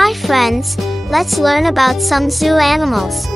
Hi friends, let's learn about some zoo animals.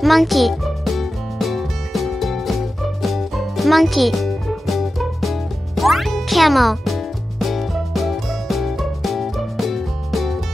Monkey. Monkey. Camel.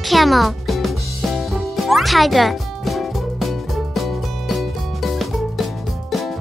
Camel. Tiger.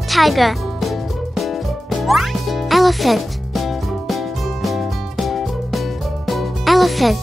Tiger. Elephant Elephant.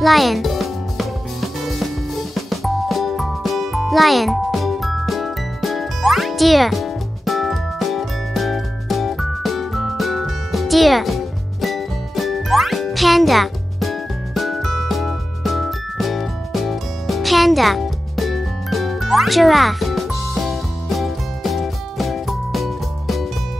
Lion. Lion. Deer. Deer. Panda. Panda. Giraffe.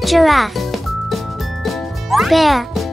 Giraffe. Bear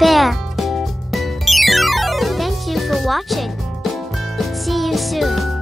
Bear Thank you for watching. See you soon.